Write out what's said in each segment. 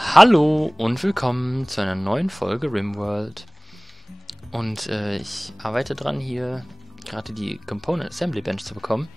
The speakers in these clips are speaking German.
Hallo und willkommen zu einer neuen Folge Rimworld. Und äh, ich arbeite dran, hier gerade die Component Assembly Bench zu bekommen.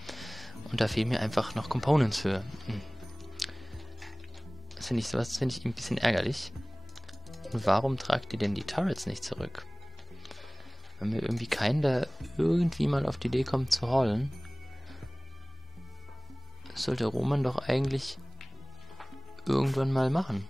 Und da fehlen mir einfach noch Components für. Hm. Das finde ich sowas finde ich ein bisschen ärgerlich. Und warum tragt ihr denn die Turrets nicht zurück? Wenn mir irgendwie keinen da irgendwie mal auf die Idee kommt zu haulen, sollte Roman doch eigentlich irgendwann mal machen.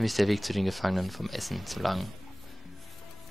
Mir ist der Weg zu den Gefangenen vom Essen zu lang.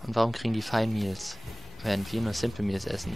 Und warum kriegen die Fine Meals, während wir nur Simple Meals essen?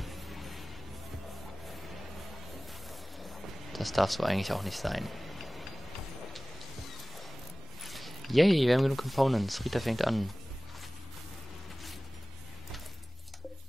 Das darf so eigentlich auch nicht sein. Yay, wir haben genug Components. Rita fängt an.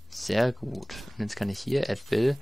Sehr gut. Und jetzt kann ich hier add bill,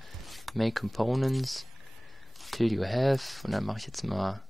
make components, till you have. Und dann mache ich jetzt mal...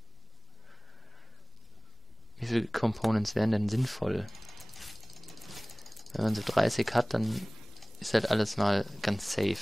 Wie viele Components wären denn sinnvoll? Wenn man so 30 hat, dann ist halt alles mal ganz safe.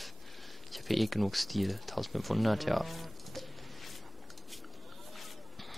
Ich habe hier eh genug Stil. 1500, ja.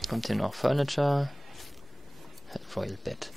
Kommt hier noch Furniture. Royal Bed.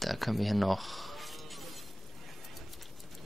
Da können wir hier noch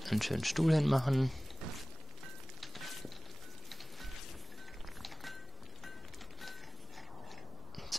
einen schönen Stuhl hinmachen. Jetzt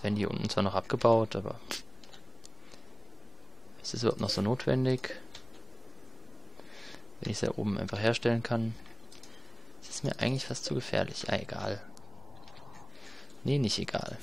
werden die unten zwar noch abgebaut, aber ist es überhaupt noch so notwendig? Wenn ich es da oben einfach herstellen kann. Das ist mir eigentlich fast zu gefährlich. Ah, egal. Nee, nicht egal.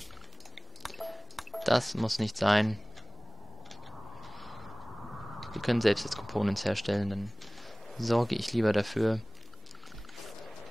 Das muss nicht sein. Wir können selbst jetzt Components herstellen, dann sorge ich lieber dafür,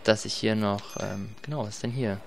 dass ich hier noch... Ähm, genau, was ist denn hier?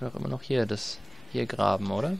Können auch immer noch hier das hier graben, oder?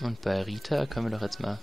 Und bei Rita können wir doch jetzt mal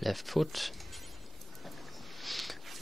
Left Foot,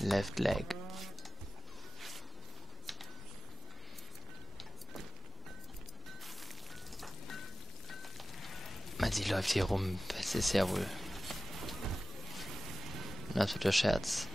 Left Leg. Man, sie läuft hier rum. Es ist ja wohl ein absoluter Scherz.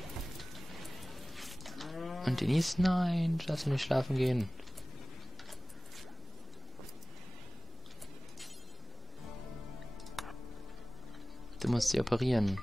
Und Denise, nein, lass nicht schlafen gehen. Du musst sie operieren.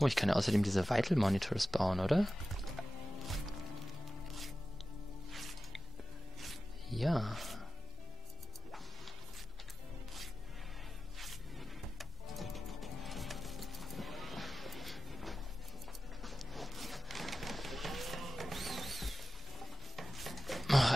Oh, ich kann ja außerdem diese Vital Monitors bauen, oder? Ja.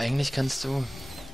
Eigentlich kannst du...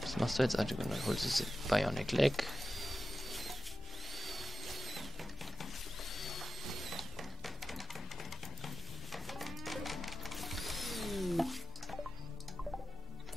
Was machst du jetzt? Also, dann holst du Bionic Leg.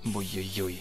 Uiuiui.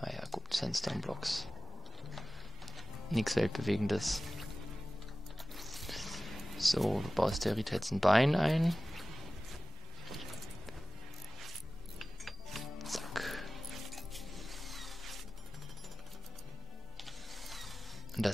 Ah ja, gut, Sandstone Blocks. Nichts Weltbewegendes. So, du baust der Rita jetzt ein Bein ein.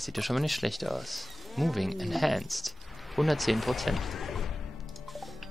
Das sieht ja schon mal nicht schlecht aus. Moving Enhanced. 110%.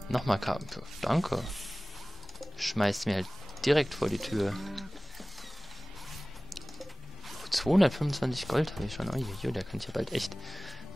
Nochmal Kampf. Danke. Schmeißt mir halt direkt vor die Tür. 225 Gold habe ich schon. Oh, da kann ich ja bald echt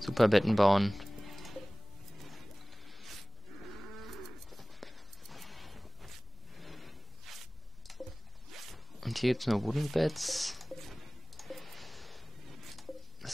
super Betten bauen. Und hier gibt es nur Wooden Beds.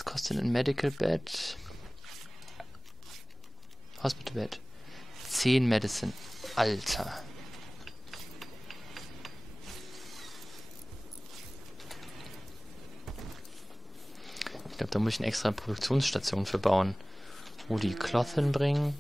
Was kostet ein Medical Bed? Hospital Bed. 10 Medicine. Alter. Ich glaube, da muss ich eine extra Produktionsstation für bauen. Wo die Cloth hinbringen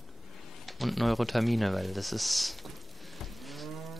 und Neurotamine, weil das ist...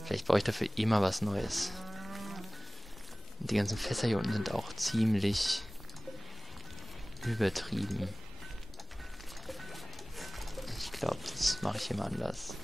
Vielleicht brauche ich dafür immer was Neues. Die ganzen Fässer hier unten sind auch ziemlich übertrieben. Ich glaube, das mache ich immer anders.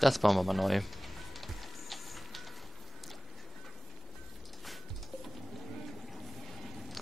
Das bauen wir mal neu.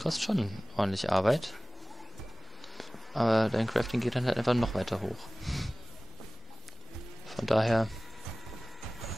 Kostet schon ordentlich Arbeit. Aber dein Crafting geht dann halt einfach noch weiter hoch. Von daher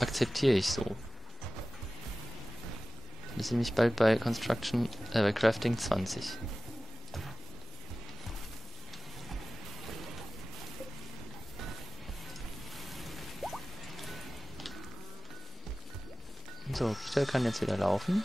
akzeptiere ich so. Wir sind nämlich bald bei Construction, äh, bei Crafting 20. So, Peter kann jetzt wieder laufen.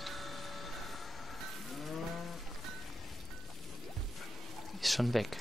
schon weg.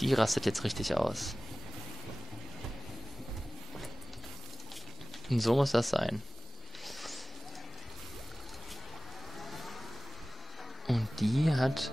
Die rastet jetzt richtig aus. Und so muss das sein. Und die hat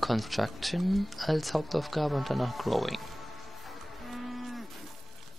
Construction als Hauptaufgabe und danach Growing.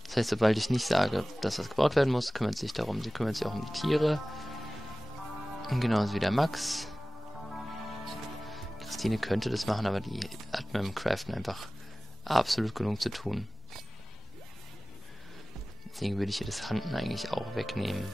Das heißt, sobald ich nicht sage, dass das gebaut werden muss, kümmert sich darum. Sie kümmert sich auch um die Tiere. Und genauso wie der Max. Christine könnte das machen, aber die hat mit dem Craften einfach absolut genug zu tun. Deswegen würde ich ihr das Handen eigentlich auch wegnehmen.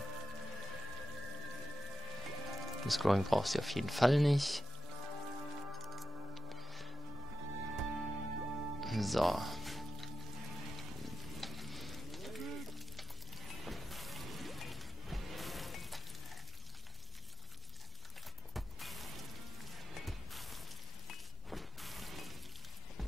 Das Scrolling braucht sie auf jeden Fall nicht. So.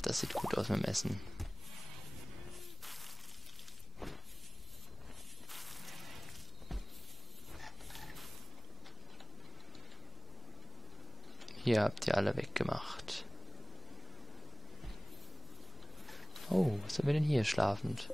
Das sieht gut aus mit dem Essen. Hier habt ihr alle weggemacht. Oh, was haben wir denn hier schlafend?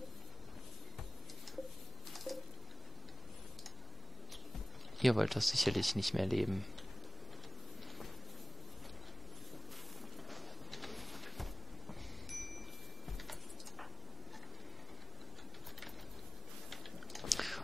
Ihr wollt doch sicherlich nicht mehr leben.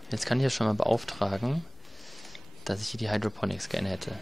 Jetzt kann ich ja schon mal beauftragen, dass ich hier die Hydroponics gerne hätte.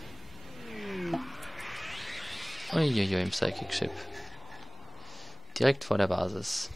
Uiuiui, im Psychic Ship. Direkt vor der Basis.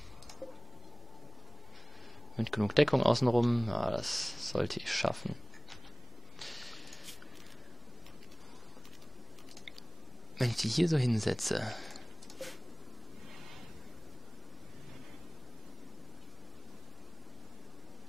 Mit genug Deckung außenrum, ja, das sollte ich schaffen. Wenn ich die hier so hinsetze,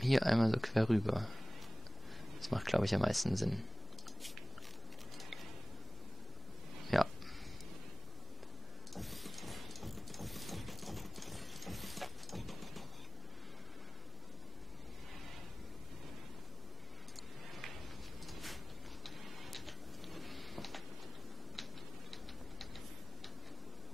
hier einmal so quer rüber. Das macht, glaube ich, am meisten Sinn. Ja.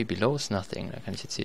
Okay, below is nothing. Da kann ich jetzt hier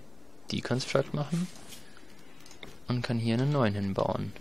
Deconstruct machen. Und kann hier einen neuen hinbauen.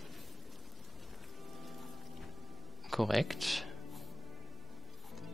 Korrekt.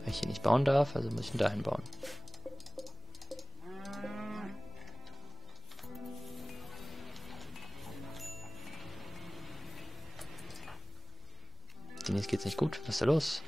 Weil ich hier nicht bauen darf, also muss ich ihn dahin bauen. Denise geht's nicht gut. Was ist da los?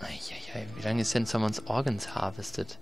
Eieiei, wie lange ist denn Someone's Organs harvested?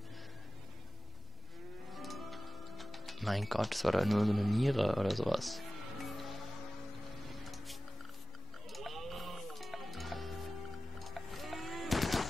Mein Gott, das war doch nur so eine Niere oder sowas.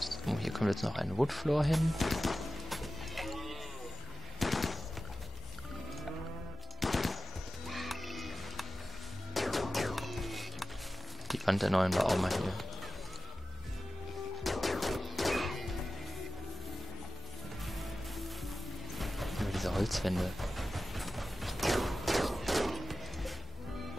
So, hier kommt jetzt noch ein Woodfloor hin. Die Wand der neuen war auch mal hier. diese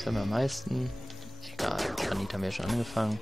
Holzwände. haben wir am meisten? Egal, Granit haben wir schon angefangen.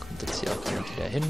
Kommt jetzt hier auch Granit wieder hin.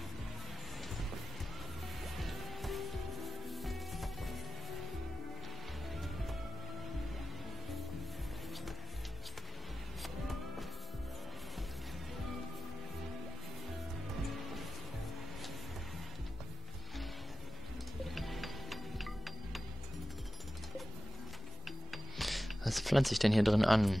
Pflanze ich denn hier drin an?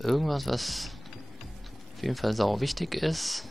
Irgendwas, was auf jeden Fall sau wichtig ist.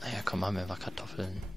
Naja, komm, machen wir einfach Kartoffeln.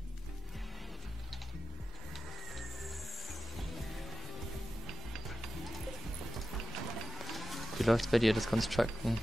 Läuft's bei dir, das Constructen?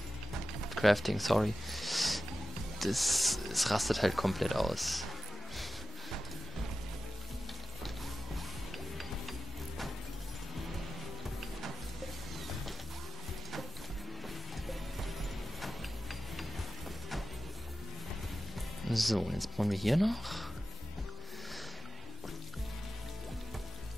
Crafting, sorry. Das, es rastet halt komplett aus. So, jetzt bauen wir hier noch.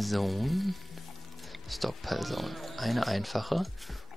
Zone. Stockpile Zone. Eine einfache.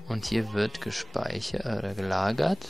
Und hier wird gespeichert oder gelagert.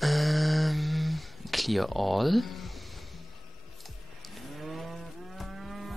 Ähm, clear all.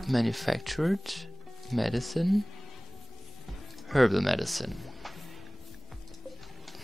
Manufactured Medicine. Herbal Medicine.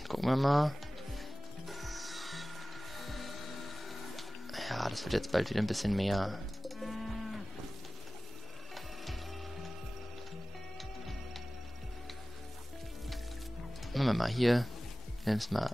Gucken wir mal. Ja, das wird jetzt bald wieder ein bisschen mehr. Machen wir mal hier. Nehmen es mal.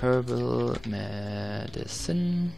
Herbal Medicine.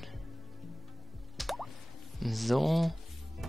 So.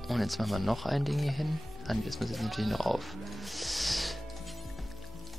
Und jetzt machen wir noch ein Ding hier hin. Ah, das muss jetzt natürlich noch auf.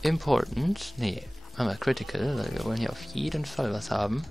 Important. Nee, machen wir Critical, weil wir wollen hier auf jeden Fall was haben.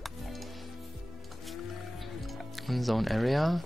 Zone Area.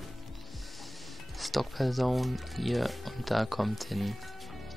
Stockpile Zone hier und da kommt hin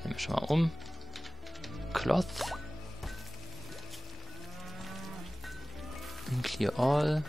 Nehmen wir schon mal um. Cloth. Und clear all.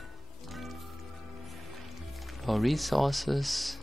More resources.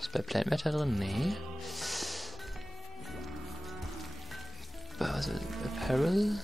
Ist bei Plant Matter drin? Nee. Ist Apparel?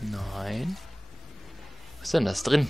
Nein. Was ist denn das drin?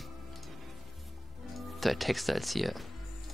Drei Textiles hier.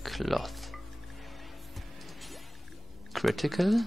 Cloth. Critical.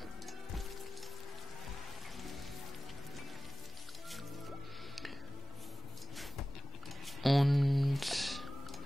Und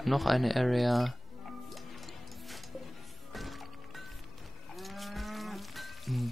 noch eine Area.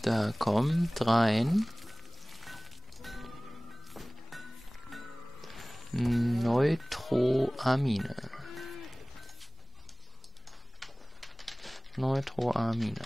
Da kommt rein. Neutroamine. Neutroamine.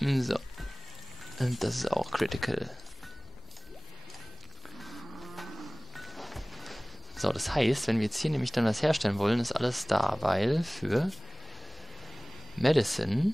So. Und das ist auch critical. So, das heißt, wenn wir jetzt hier nämlich dann was herstellen wollen, ist alles da, weil für Medicine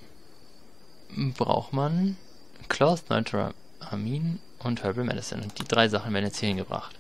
braucht man Cloth, Nitroamin und Herbal Medicine. Und die drei Sachen werden jetzt hier hingebracht.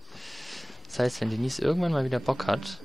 Das heißt, wenn Denise irgendwann mal wieder Bock hat,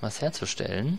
was herzustellen,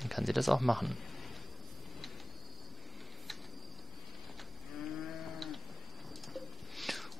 dann kann sie das auch machen.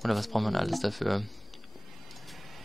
Oder was braucht man alles dafür?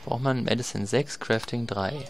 Braucht man Medicine 6, Crafting 3.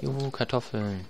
Juhu, Kartoffeln.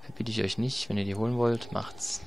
Verbiete ich euch nicht. Wenn ihr die holen wollt, macht's.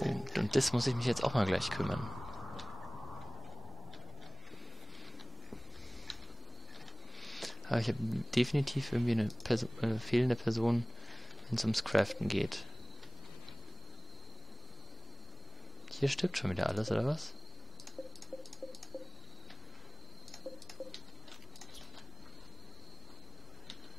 Und, und das muss ich mich jetzt auch mal gleich kümmern. Aber ich habe definitiv irgendwie eine Perso äh, fehlende Person, wenn es ums Craften geht. Hier stirbt schon wieder alles, oder was?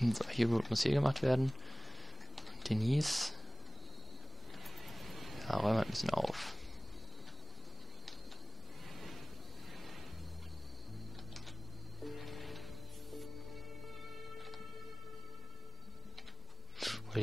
So, hier muss hier gemacht werden. Denise. Ja, räumen wir ein bisschen auf.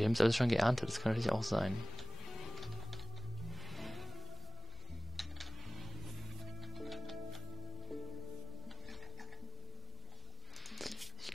Die haben es alles schon geerntet, das kann natürlich auch sein.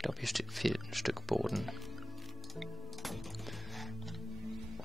glaube, hier fehlt ein Stück Boden.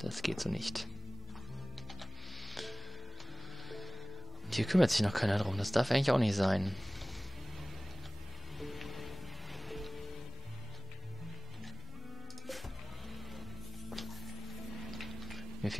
Das geht so nicht. Und hier kümmert sich noch keiner drum. Das darf eigentlich auch nicht sein.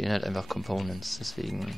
Fehlen halt einfach Components, deswegen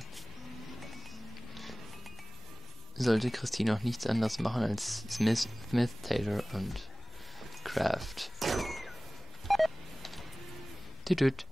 sollte Christine auch nichts anderes machen als Smith, Smith Taylor und Craft. Tütüt.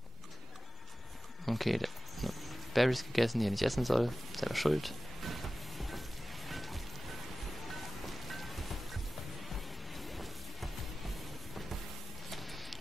Okay, der hat Berries gegessen, die er nicht essen soll. Selber schuld.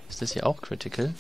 Ist das hier auch critical?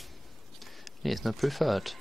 Nee, ist nur preferred.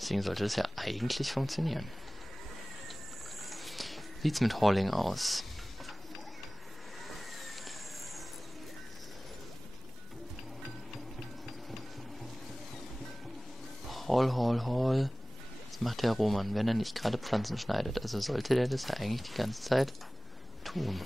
Deswegen sollte das ja eigentlich funktionieren. Sieht's mit Hauling aus? Haul, haul, haul. Was macht der Roman, wenn er nicht gerade Pflanzen schneidet? Also sollte der das ja eigentlich die ganze Zeit tun.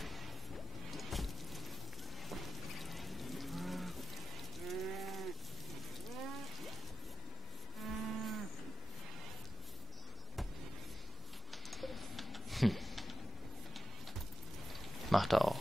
Macht er auch.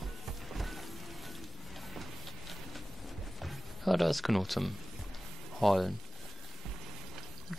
Ja, da ist genug zum Haulen.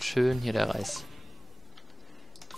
Schön hier der Reis.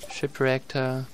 Shipwreckter.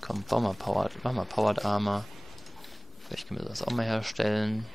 Komm, bau mal Powered, mach mal Powered Armor. Vielleicht können wir das auch mal herstellen.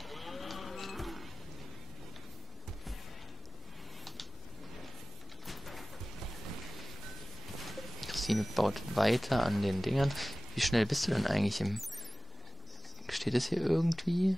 Christine baut weiter an den Dingern. Wie schnell bist du denn eigentlich im... Steht es hier irgendwie?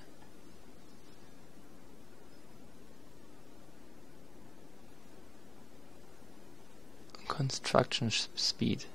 Construction Speed.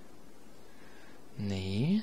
Nee.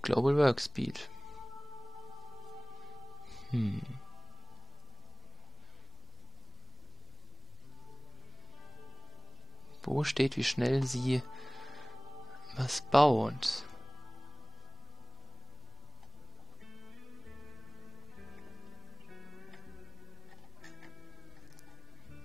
Global Work Speed. Hm. Wo steht, wie schnell sie was baut?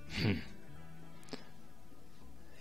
Hm.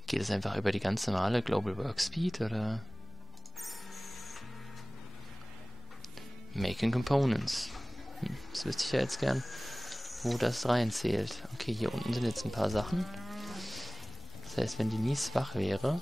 Geht es einfach über die ganz normale Global Work Speed oder? Making Components. Hm, das wüsste ich ja jetzt gern, wo das reinzählt. Okay, hier unten sind jetzt ein paar Sachen. Das heißt, wenn die nie wach wäre...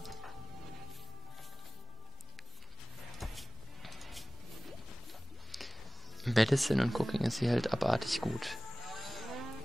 Medicine und Cooking ist hier halt abartig gut.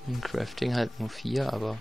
In Crafting halt nur vier, aber...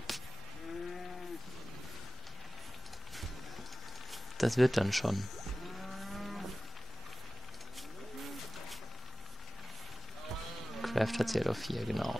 Das wird dann schon. Craft hat sie halt auf 4, genau.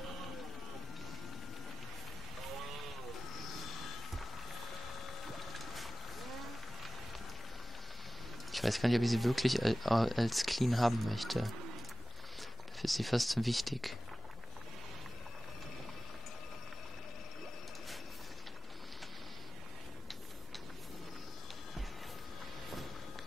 Ich weiß gar nicht, ob ich sie wirklich als clean haben möchte. Dafür ist sie fast zu wichtig.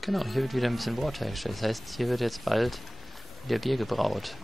Genau, hier wird wieder ein bisschen Water hergestellt. Das heißt, hier wird jetzt bald wieder Bier gebraut.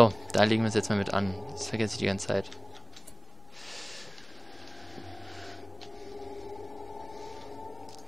So, da legen wir uns jetzt mal mit an. Das vergesse ich die ganze Zeit.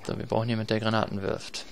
So, wir brauchen jemanden, der Granaten wirft.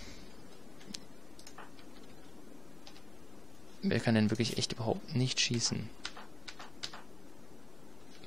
Wer kann denn wirklich echt überhaupt nicht schießen?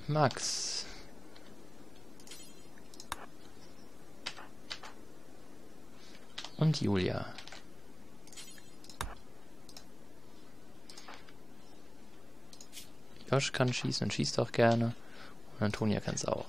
Max. Und Julia. Josh kann schießen und schießt auch gerne. Und Antonia kann es auch.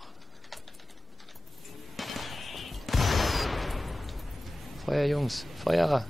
Feuer, Jungs. Feuer!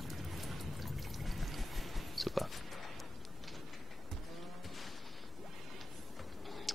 Super.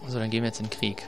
So, dann gehen wir jetzt in den Krieg.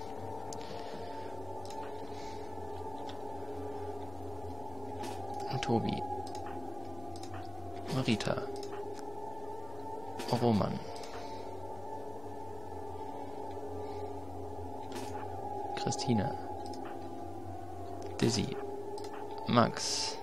Tobi. Marita. Roman. Christine. Dizzy. Max.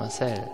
Marcel.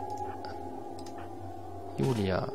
Julia.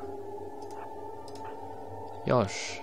Josh.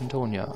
Antonia.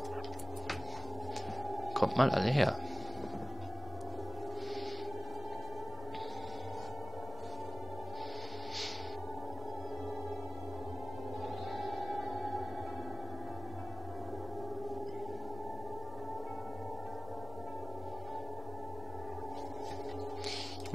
Kommt mal alle her.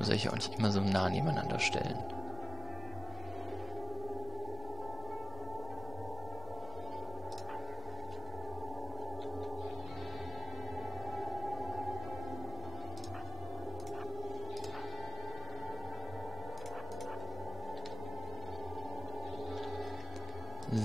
Ich muss euch auch nicht immer so nah nebeneinander stellen.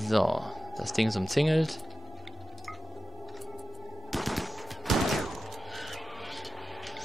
So, das Ding ist umzingelt.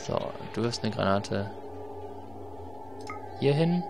So, du wirst eine Granate hier hin.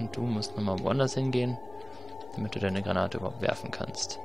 Und du musst nochmal woanders hingehen, damit du deine Granate überhaupt werfen kannst.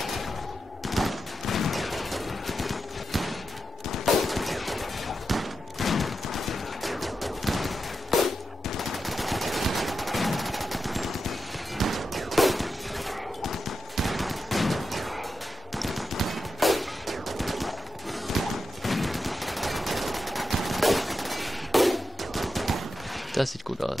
Das sieht gut aus.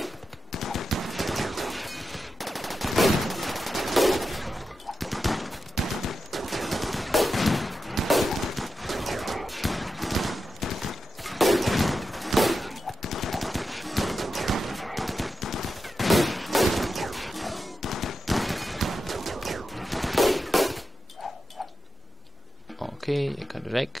Okay, ihr könnt weg.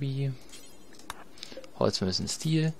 Tobi. Holz müssen Stil.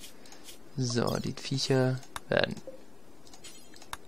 So, die Viecher werden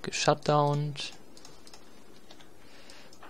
geshutdowned.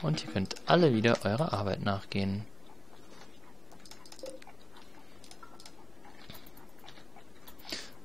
Und ihr könnt alle wieder eurer Arbeit nachgehen.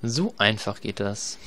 So einfach geht das.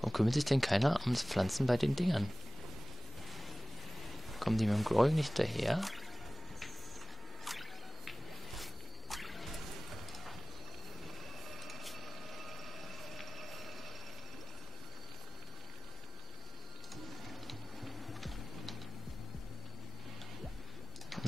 Warum kümmert sich denn keiner ums Pflanzen bei den Dingern? Kommen die mit dem Growing nicht daher?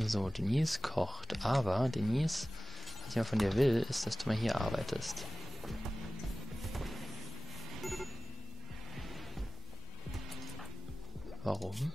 So, Denise kocht. Aber, Denise, was ich mal von dir will, ist, dass du mal hier arbeitest. Warum?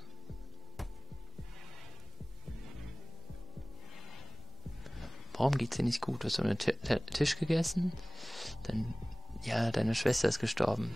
Warum geht's dir nicht gut? Hast du einen Tisch gegessen? Dann, ja, deine Schwester ist gestorben.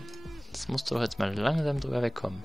Das musst du doch jetzt mal langsam drüber wegkommen.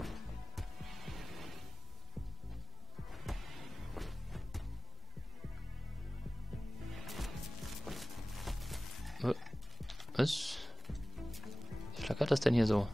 Was? Wie flackert das denn hier so?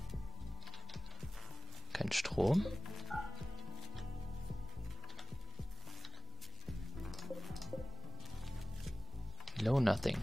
Kein Strom? No nothing.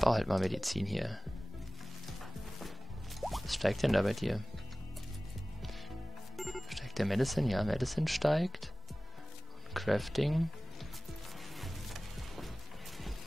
Bau halt mal Medizin hier. Was steigt denn da bei dir? Steigt der Medicine? Ja, Medicine steigt. Und Crafting?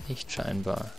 Nicht scheinbar.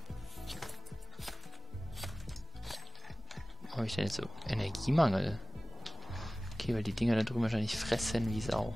Habe ich denn jetzt so? Energiemangel. Okay, weil die Dinger da drüben wahrscheinlich fressen wie Sau.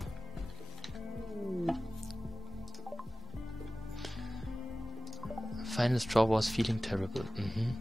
Final straw was feeling terrible. Mhm.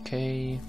Okay.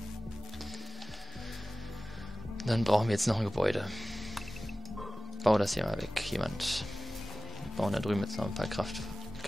Dann brauchen wir jetzt noch ein Gebäude. Bau das hier mal weg, jemand. bauen da drüben jetzt noch ein paar Kraft,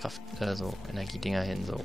Kraft, äh, so Energiedinger hin, so.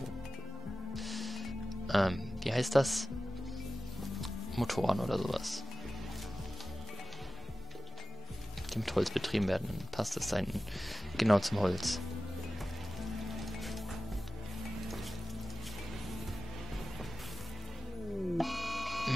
Ähm, wie heißt das? Motoren oder sowas. Die mit Holz betrieben werden, dann passt das da hinten genau zum Holz.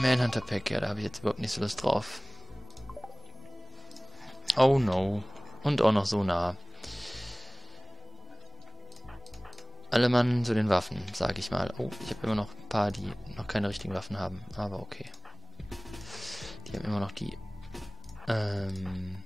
Manhunter Pack, ja, da habe ich jetzt überhaupt nicht so Lust drauf. Oh no. Und auch noch so nah. Alle Mann zu den Waffen, sage ich mal. Oh, ich habe immer noch ein paar, die noch keine richtigen Waffen haben. Aber okay. Die haben immer noch die... Ähm,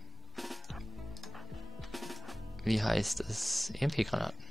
wie heißt es? EMP-Granaten.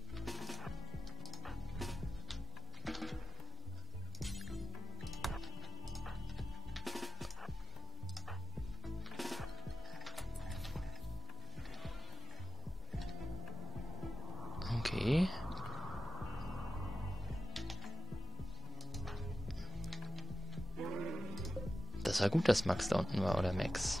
Das war gut, dass Max da unten war, oder Max.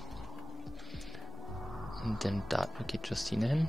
Denn da geht Justine hin.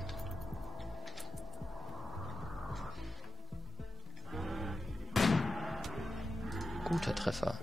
Guter Treffer.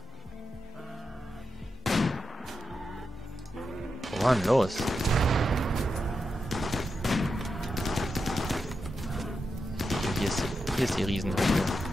Wo war denn los? Hier ist, hier ist die Riesenrunde.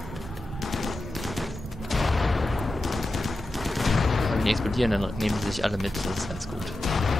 Wenn die explodieren, dann nehmen sie sich alle mit. Das ist ganz gut.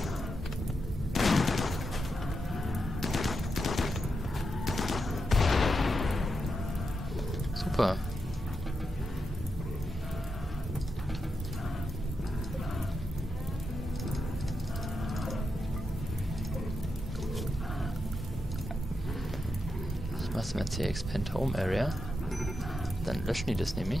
Löschen die das nämlich.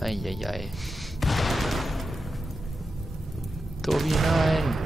Eieiei. Tobi, nein!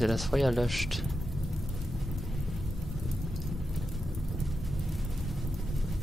Dass ihr das Feuer löscht.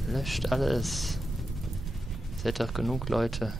Löscht alles. Seid doch genug Leute.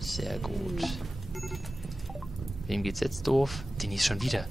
Sehr gut. Wem geht's jetzt doof? Denise schon wieder.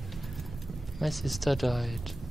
My sister died.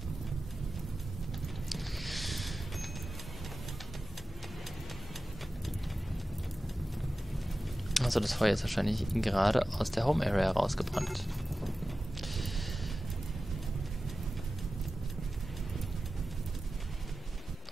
Also das Feuer ist wahrscheinlich gerade aus der Home Area rausgebrannt.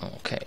Okay.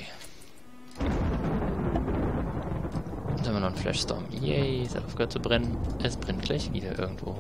Jetzt haben wir noch einen Flashstorm. Yay, es hat aufgehört zu brennen. Es brennt gleich wieder irgendwo.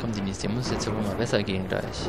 Komm, Denise, dir muss jetzt ja wohl mal besser gehen gleich.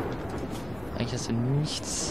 Eigentlich hast du nichts.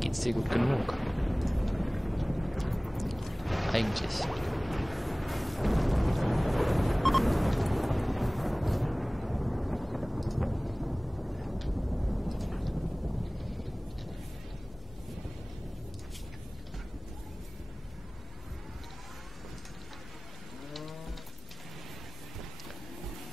Geht's dir gut genug. Eigentlich.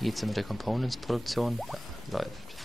Geht's mit der Components-Produktion? Ja, läuft.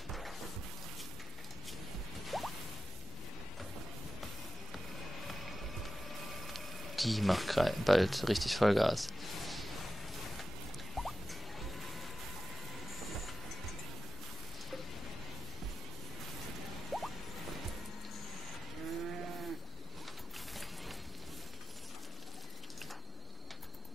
Bald richtig Vollgas.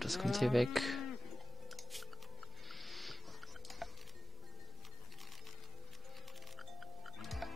Das kommt hier weg.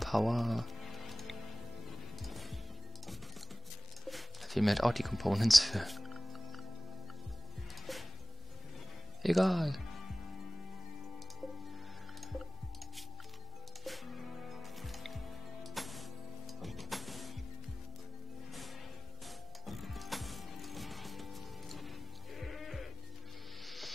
Power. Da fehlen mir halt auch die Components für. Egal.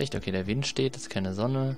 Schlecht. Okay, der Wind steht, es ist keine Sonne.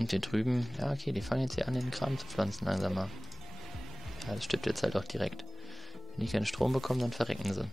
Und hier drüben, ja okay, die fangen jetzt hier an, den Kram zu pflanzen langsamer. Ja, das stirbt jetzt halt auch direkt. Wenn die keinen Strom bekommen, dann verrecken sie.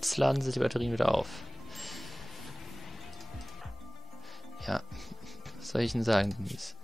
Jetzt laden sich die Batterien wieder auf. Ja, was soll ich denn sagen, Denise?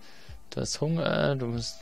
Du hast Hunger, du musst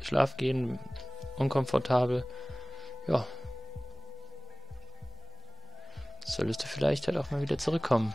Schlaf gehen, unkomfortabel. Ja. Solltest du vielleicht halt auch mal wieder zurückkommen.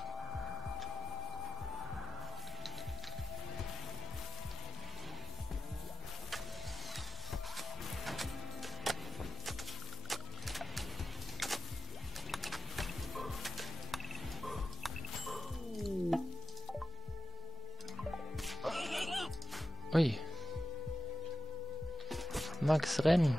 Max, renn.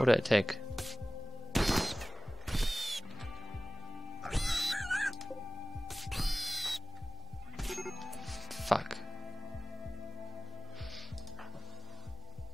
Oder Attack. Fuck.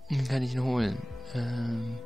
Wie kann ich ihn holen? Ähm...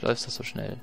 Läuft das so schnell?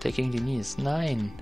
Gegen die Nies. Nein.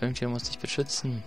Irgendjemand muss dich beschützen.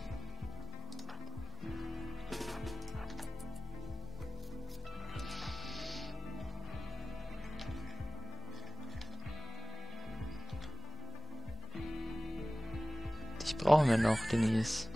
Dich brauchen wir noch, Denise.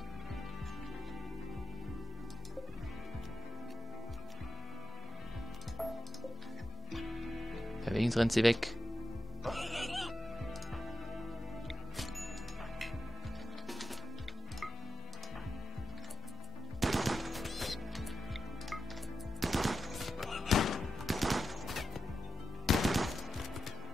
Wegen rennt sie weg.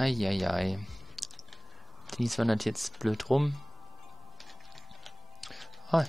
Eieiei. Dies wandert jetzt blöd rum. Ah,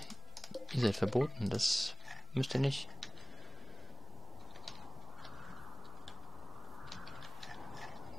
ihr seid verboten. Das müsst ihr nicht.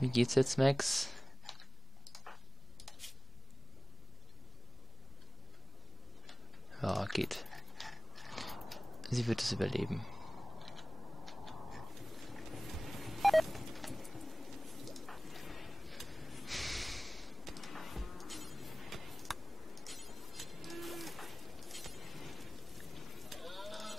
Wie geht's jetzt, Max? Ja, geht. Sie wird es überleben.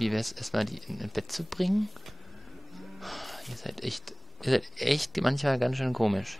Wie wäre es erstmal die in ein Bett zu bringen? Ihr seid echt, ihr seid echt manchmal ganz schön komisch.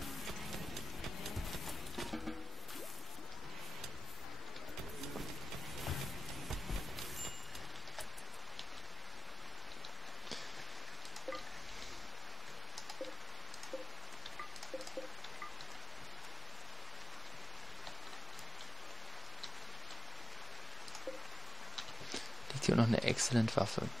Exzellent Waffe.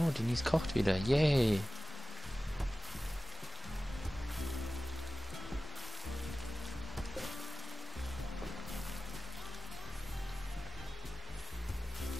Oh, Denise kocht wieder. Yay.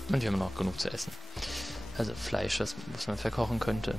Und wir haben noch genug zu essen. Also Fleisch, das was man verkochen könnte.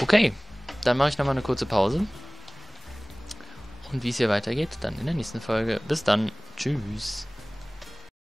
Okay, dann mache ich nochmal eine kurze Pause. Und wie es hier weitergeht, dann in der nächsten Folge. Bis dann. Tschüss.